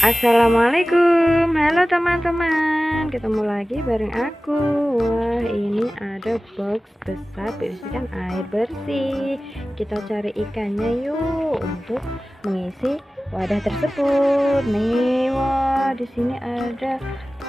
Assalamualaikum. Halo teman-teman. Ketemu lagi bareng aku. Wah ini ada box besar. Berisikan air bersih. Kita cari ikannya yuk Untuk mengisi wadah tersebut. Nih wah di sini ada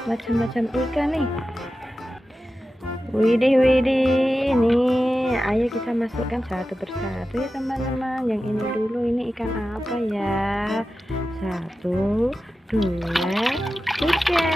macam-macam ikan nih. Widih widih. Nih ayo kita masukkan satu persatu ya teman-teman. Yang ini dulu ini ikan apa ya? Satu Dua Tiga.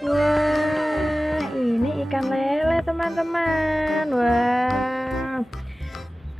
Wah ini ikan lele teman-teman. Wah.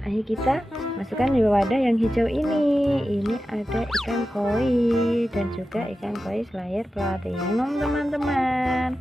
Ayo kita masukkan di wadah yang hijau ini. Ini ada ikan koi Dan juga ikan koi selayar platinum teman-teman.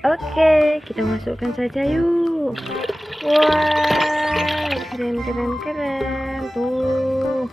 Oke, kita masukkan saja yuk. Wah, keren keren keren. Tuh,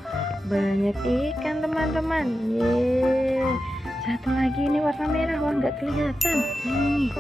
banyak ikan teman-teman. Ye. Satu lagi ini warna merah, wah nggak kelihatan. Nih,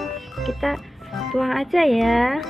kita tuang aja ya.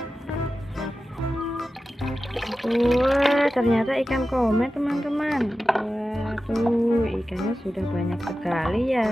Wah, ternyata ikan komet teman-teman. Wah, tuh ikannya sudah banyak sekali ya.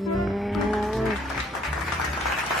Wah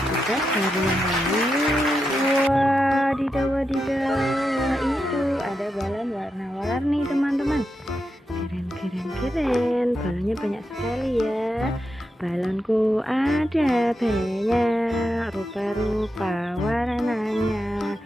kita cari yang lain wadidaw wadidaw itu ada balon warna-warni teman-teman. Keren keren keren balonnya banyak sekali ya. Balonku ada banyak rupa-rupa warnanya.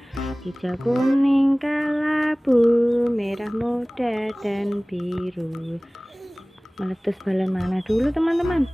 Hijau kuning kalabu merah muda dan biru. Meletus balon mana dulu teman-teman?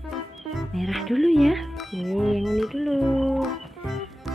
Merah dulu ya nih yang ini dulu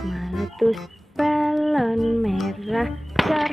meletus balon merah? Car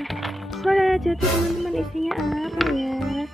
wah jadi teman-teman isinya apa ya?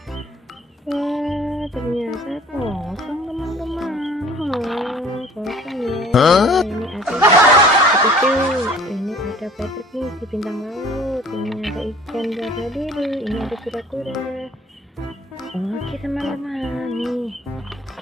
Wah ternyata kosong teman-teman. Oh, kosong ya. Ini ada itu ini ada Patrick nih si bintang laut. Ini ada ikan warna biru ini ada kura-kura. Oke teman-teman nih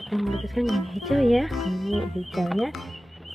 kita memutuskan yang hijau ya. Ini hijaunya.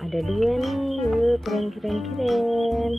Ada dua nih. Yuh, keren keren keren.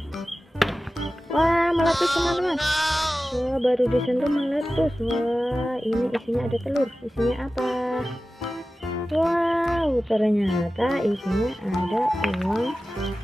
Wah meletus teman-teman. Wah baru disentuh meletus. Wah ini isinya ada telur. Isinya apa? Wow ternyata isinya ada uang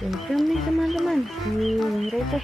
logam nih teman-teman. Uang receh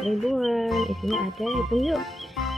ribuan. Isinya ada hitung yuk.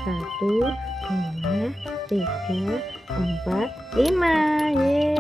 Satu dua tiga empat lima. Ye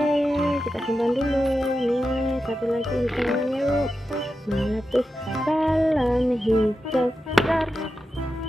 kita simpan dulu. Nih satu lagi hitungannya yuk meletus balon hijau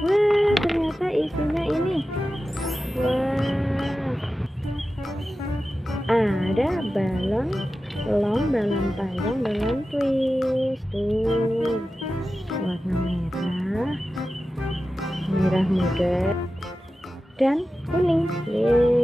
wah ternyata isinya ini. Wah. Ada balon long balon panjang balon twist. Tuh. Warna merah. Merah muda dan kuning.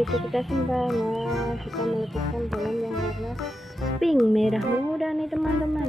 Itu kita simpan nah kita meletuskan balon yang warna pink merah muda nih teman-teman.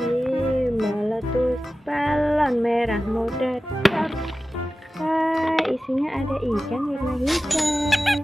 Meletus balon merah muda. Wah isinya ada ikan warna hitam.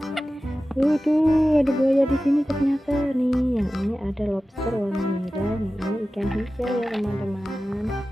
Waduh, ada buaya di sini ternyata. Nih. Yang ini ada lobster warna merah, yang ini ikan hijau ya teman-teman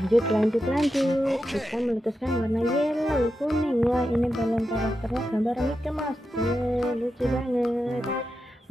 lanjut lanjut lanjut. Kita meletuskan warna yellow kuning. Wah ini balon karakternya gambar Mickey Mouse lucu banget.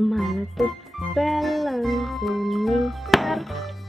Meletus balon kuning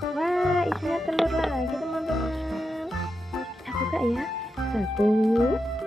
wah isinya telur lagi teman-teman. Kita buka ya. Satu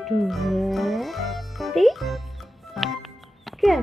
dua tiga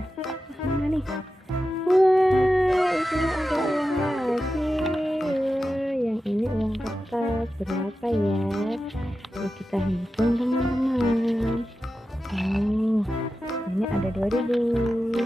2000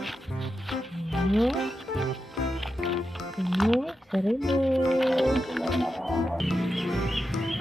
ini ini 1000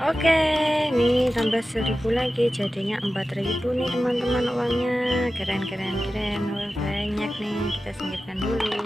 Oke, nih tambah 1000 lagi jadinya 4000 nih teman-teman uangnya. Keren keren keren. Wah, banyak nih. Kita singkirkan dulu.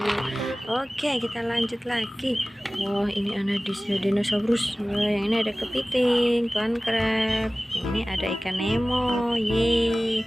Oke, kita lanjut lagi. Wah, ini ada dinosaurus. Wah, yang ini ada kepiting, tuan crab. Ini ada ikan Nemo. Ye.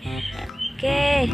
Oke.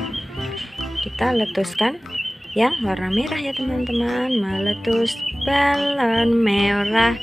Kita letuskan yang warna merah ya teman-teman. Meletus balon merah.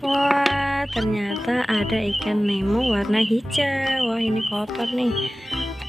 Wah, ternyata ada ikan Nemo warna hijau. Wah, ini kotor nih.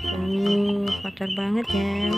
tuh kotor banget ya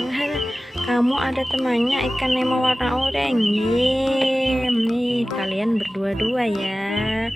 kamu ada temannya ikan Nemo warna oranye nih kalian berdua-dua ya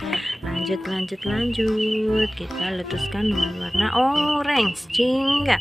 lanjut lanjut lanjut. Kita letuskan dengan warna orange. Jingga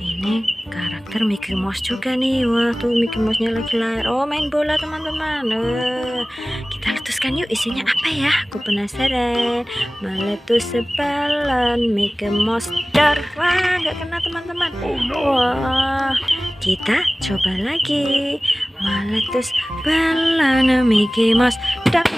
ini karakter Mickey Mouse juga nih. Wah tuh Mickey Mouse nya lagi lahir. Oh main bola teman-teman. Uh, kita letuskan yuk isinya apa ya? Aku penasaran. Meletus sebalan Mickey Mouse dar. Wah nggak kena teman-teman. Wah kita coba lagi. Meletus balon Mickey Mouse dar.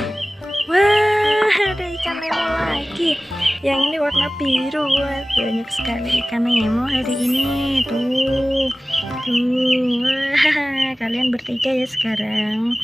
Wah ada ikan Nemo lagi. Yang ini warna biru banyak sekali ikan Nemo hari ini. Tuh tuh kalian bertiga ya sekarang.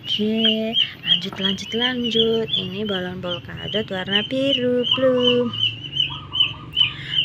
Oke lanjut lanjut lanjut. Ini balon polkadot warna biru blue.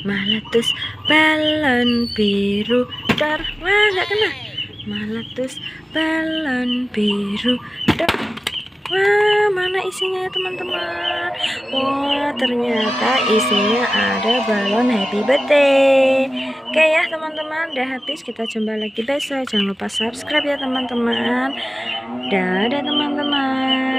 Meletus balon biru. Dar wah nggak kena. Meletus balon biru. Dar Wah, mana isinya ya teman-teman? Wah, ternyata isinya ada balon happy birthday. Oke ya teman-teman, udah habis. Kita jumpa lagi besok. Jangan lupa subscribe ya teman-teman. Dadah teman-teman.